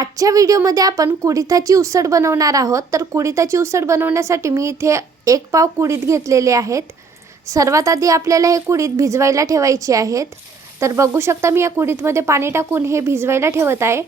आजच्या व्हिडिओमध्ये आपण कुडिथाची उसळ बनवणार आहोत. तर कुडिथाची उसळ बनवण्यासाठी मी इथे एक पाव कुडीत घेतलेले आहेत. सर्वात आधी आपल्याला हे कुडीत भिजवायला ठेवायचे आहेत. तर बघू शकता मी या कुडीतमध्ये पाणी टाकून हे भिजवायला ठेवत आहे.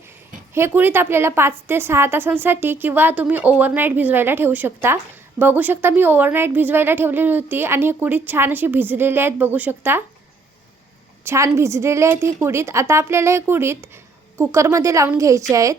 हे कुडीत आपल्याला पाच ते सहा तासांसाठी किंवा तुम्ही ओव्हरनाईट भिजवायला ठेवू शकता. बघू शकता मी ओव्हरनाईट भिजवायला ठेवलेली होती आणि हे कुडीत छान अशी भिजलेले आहेत. बघू शकता. छान भिजलेले आहेत हे कुडीत. आता आपल्याला हे कुडीत कुकरमध्ये लावून घ्यायचे आहेत.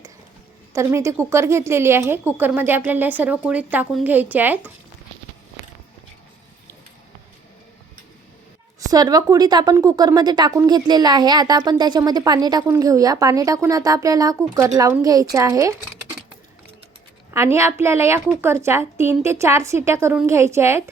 तर मी ते कुकर घेतलेली आहे. कुकरमध्ये आपल्याला या सर्व कुडीत टाकून घ्यायचे आहेत. सर्व कुडीत आपण कुकरमध्ये टाकून घेतलेलं आहे. आता आपण त्याच्यामध्ये पाणी टाकून घेऊया. पाणी टाकून आता आपल्याला हा कुकर लावून घ्यायचा आहे. आणि आपल्याला या कुकरच्या तीन ते चार सिट्या करून घ्यायच्या आहेत.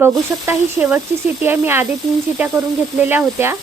बघू शकता ही शेवटची सिटी आहे. मी आधी तीन सिट्या करून घेतलेल्या होत्या.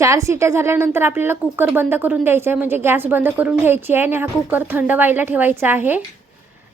चार सीट्या झाल्यानंतर आपल्याला कुकर बंद करून द्यायचा आहे. म्हणजे गॅस बंद करून घ्यायची आहे आणि हा कुकर थंड व्हायला ठेवायचा आहे.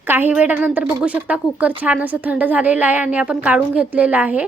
काही वेळानंतर बघू शकता कुकर छान असं थंड झालेलं आहे आणि आपण काढून घेतलेलं आहे.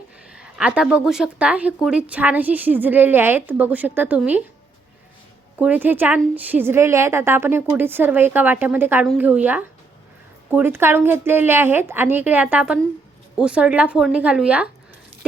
आता बघू शकता हे कुडीत छान अशी शिजलेले आहेत. बघू शकता तुम्ही. कुडीत हे छान शिजलेले आहेत. आता आपण हे कुडीत सर्व एका वाट्यामध्ये काढून घेऊया. कुडीत काढून घेतलेले आहेत आणि इकडे आता आपण उसळला फोडणी घालूया.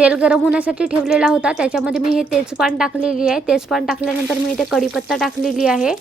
तेल गरम होण्यासाठी ठेवलेला होता. त्याच्यामध्ये मी हे तेजपान टाकलेली आहे. तेजपान टाकल्यानंतर मी इथे कढीपत्ता टाकलेली आहे.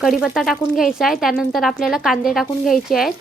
कढीपत्ता टाकून घ्यायचा आहे. त्यानंतर आपल्याला कांदे टाकून घ्यायचे आहेत.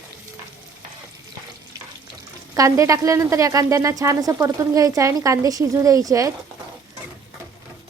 कांदे टाकल्यानंतर या कांद्यांना छान असं परतून घ्यायचं आहे आणि कांदे शिजू द्यायचे आहेत.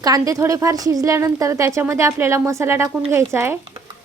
कांदे थोडेफार शिजल्यानंतर त्याच्यामध्ये आपल्याला मसाला टाकून घ्यायचा आहे.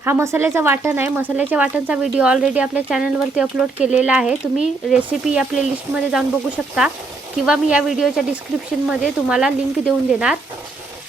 हा मसाल्याचा वाटण आहे. मसाल्याच्या वाटणचा व्हिडिओ ऑलरेडी आपल्या चॅनलवरती अपलोड केलेला आहे. तुम्ही रेसिपी या प्लेलिस्टमध्ये जाऊन बघू शकता. किंवा मी या व्हिडिओच्या डिस्क्रिप्शनमध्ये तुम्हाला लिंक देऊन देणार.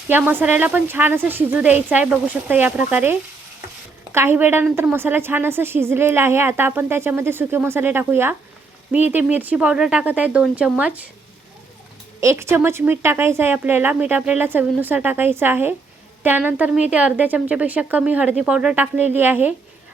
या मसाल्याला पण छान असं शिजू द्यायचं आहे. बघू शकता या प्रकारे. काही वेळानंतर मसाला छान असं शिजलेला आहे. आता आपण त्याच्यामध्ये सुके मसाले टाकूया. मी इथे मिरची पावडर टाकत आहे. दोन चम्मच. एक चम्मच मीठ टाकायचं आहे आपल्याला. मीठ आपल्याला चवीनुसार टाकायचं आहे. त्यानंतर मी इथे अर्ध्या चमच्यापेक्षा कमी हळदी पावडर टाकलेली आहे.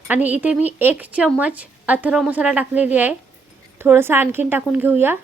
आणि इथे मी एक चमच अथर्व मसाला टाकलेली आहे. थोडंसं आणखीन टाकून घेऊया.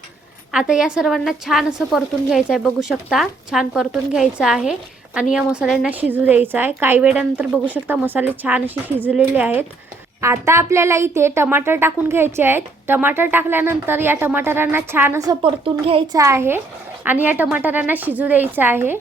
आता या सर्वांना छान असं परतून घ्यायचं आहे. बघू शकता छान परतून घ्यायचं आहे. आणि या मसाल्यांना शिजू द्यायचं आहे. काही वेळानंतर बघू शकता मसाले छान असे शिजलेले आहेत. आता आपल्याला इथे टमाटर टाकून घ्यायचे आहेत. टमाटर टाकल्यानंतर या टमाटरांना छान असं परतून घ्यायचं आहे. आणि या टमाटरांना शिजू द्यायचं आहे.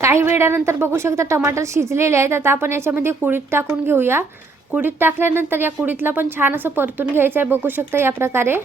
काही वेळानंतर बघू शकता टमाटर शिजलेले आहेत. आता आपण याच्यामध्ये कुडीत टाकून घेऊया. कुडीत टाकल्यानंतर या कुडीतला पण छान असं परतून घ्यायचं आहे. बघू शकता या प्रकारे.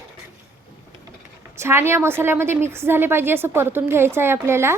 छान या मसाल्यामध्ये मिक्स झाले पाहिजे असं परतून घ्यायचं आहे आपल्याला.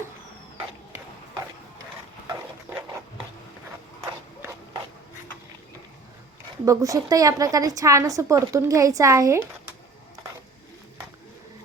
बघू शकता या प्रकारे छान असं परतून घ्यायचं आहे.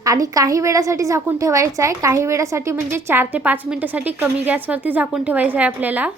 आणि काही वेळासाठी झाकून ठेवायचं आहे. काही वेळासाठी म्हणजे चार ते पाच मिनटासाठी कमी गॅसवरती झाकून ठेवायचं आहे आपल्याला.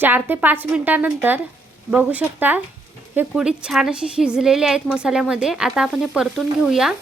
चार ते पाच मिनटानंतर बघू शकता हे कुडीत छान अशी शिजलेले आहेत मसाल्यामध्ये. आता आपण हे परतून घेऊया.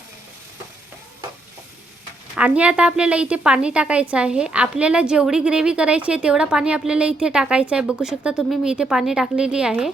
आणि आता आपल्याला इथे पाणी टाकायचं आहे. आपल्याला जेवढी ग्रेव्ही करायची आहे तेवढं पाणी आपल्याला इथे टाकायचं आहे. बघू शकता तुम्ही मी इथे पाणी टाकलेली आहे.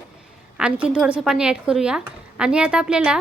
आणखीन थोडंसं पाणी ॲड करूया. आणि आता आपल्याला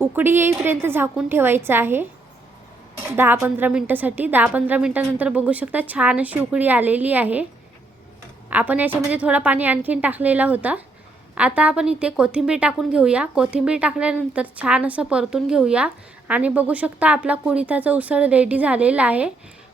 उकडी येईपर्यंत झाकून ठेवायचं आहे. दहा पंधरा मिनटासाठी. दहा पंधरा मिनटानंतर बघू शकता छान अशी उकडी आलेली आहे. आपण याच्यामध्ये थोडा पाणी आणखीन टाकलेला होता. आता आपण इथे कोथिंबीर टाकून घेऊया. कोथिंबीर टाकल्यानंतर छान असं परतून घेऊया. आणि बघू शकता आपला कुळिथाचा उसळ रेडी झालेला आहे.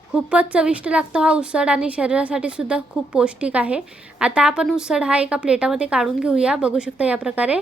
खूपच चविष्ट लागतो हा उसळ आणि शरीरासाठी सुद्धा खूप पौष्टिक आहे. आता आपण उसळ हा एका प्लेटामध्ये काढून घेऊया. बघू शकता या प्रकारे.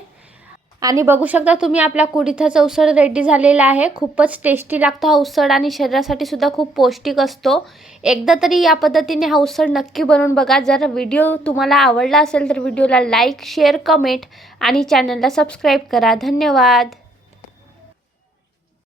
आणि बघू शकता तुम्ही आपला कुडीथाचा उसळ रेडी झालेला आहे. खूपच टेस्टी लागतो हा उसळ आणि शरीरासाठी सुद्धा खूप पौष्टिक असतो. एकदा तरी या पद्धतीने हा उसळ नक्की बनवून बघा. जर व्हिडिओ तुम्हाला आवडला असेल तर व्हिडिओला लाईक शेअर कमेंट आणि चॅनलला सबस्क्राईब करा. धन्यवाद.